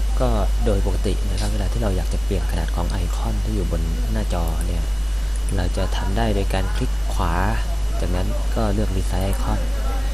นะครับ ก็โดยปกตินะครับ เวลาที่เราอยากจะเปลี่ยนขนาดของไอคอนที่อยู่บนหน้าจอเนี่ย เราจะทำได้โดยการคลิกขวา จากนั้นก็เลือกรีไซส์ไอคอน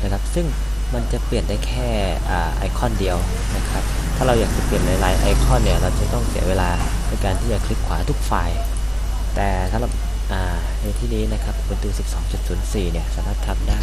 นะครับ ซึ่งมันจะเปลี่ยนได้แค่อ่าไอคอนเดียวนะครับ ถ้าเราอยากจะเปลี่ยนหลายๆไอคอนเนี่ย เราจะต้องเสียเวลาในการที่จะคลิกขวาทุกไฟล์ แต่ถ้าเราในที่นี้นะครับ Ubuntu 12.04 เนี่ยสามารถทำได้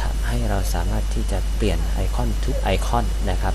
ทำให้เราสามารถที่จะเปลี่ยนไอคอนทุกไอคอนนะครับ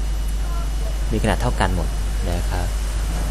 มีขนาดเท่ากันหมดนะครับ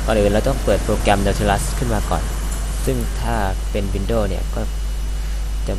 ก่อนอื่นเราต้องเปิดโปรแกรม Nautilus ขึ้นมาก่อน ซึ่งถ้าเป็น Windows เนี่ยก็จะ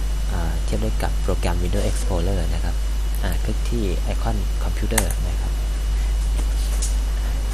เทียบได้กับโปรแกรม Windows Explorer นะครับอ่าคลิกที่ไอคอนคอมพิวเตอร์นะครับ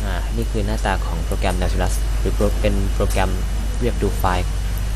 อ่านี่คือหน้าตาของโปรแกรม Nautilus หรือเป็นโปรแกรมเรียกดูไฟล์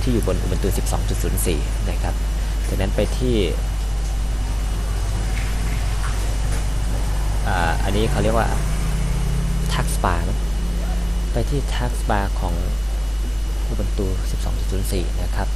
ที่อยู่บน Ubuntu 12.04 นะครับจากนั้นไปที่อ่าอันนี้เขาเรียกว่า Taskbar นะไปที่ Taskbar ของ Ubuntu 12.04 นะครับ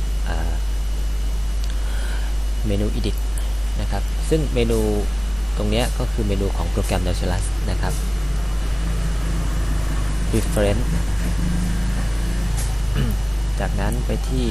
เมนู Edit นะครับ ซึ่งเมนูตรงนี้ก็คือเมนูของโปรแกรม Nautilus นะครับ Reference จากนั้นไปที่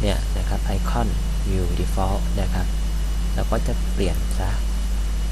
เนี่ยนะครับ Icon View Default นะครับ แล้วก็จะเปลี่ยนซะ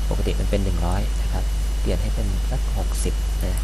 ปกติมันเป็น 100 นะครับ เปลี่ยนให้เป็นสัก60นะ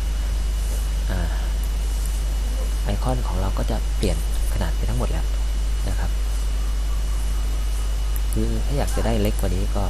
อ่าไอคอนของเราก็จะเปลี่ยนขนาดไปทั้งหมดแล้วนะครับ คือถ้าอยากจะได้เล็กกว่านี้ก็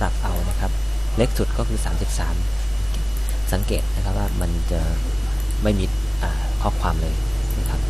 ปรับเอานะครับ เล็กสุดก็คือ 33 สังเกตนะครับว่ามันจะไม่มีข้อความเลยนะครับ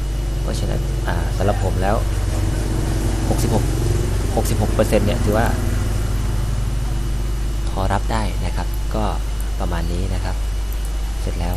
เพราะฉะนั้นสำหรับผมแล้ว 66 66%เนี่ยถือว่าพอรับได้นะครับ ก็ประมาณนี้นะครับ เสร็จแล้ว